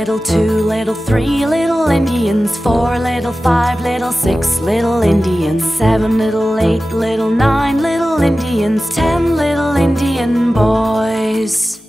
little two, little three, little Indians, four little, five little, six little Indians, seven little, eight little, nine little Indians, ten little Indian boys.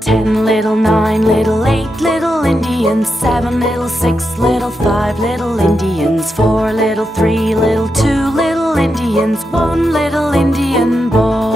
Ten little, nine little, eight little Indians, seven little, six little, five little Indians, four little, three little, two little Indians, one little Indian boy.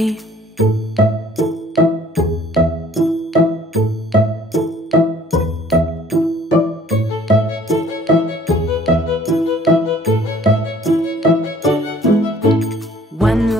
One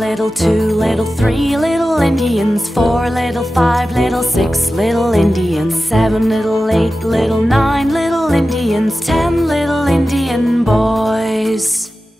little, two little, three little Indians, four little, five little, six little Indians, seven little, eight little, nine little Indians, ten little Indian boys.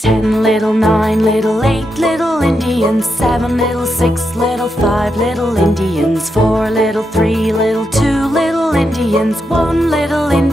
Ten little, nine little, eight little Indians, seven little, six little, five little Indians, four little, three little, two little Indians, one little Indian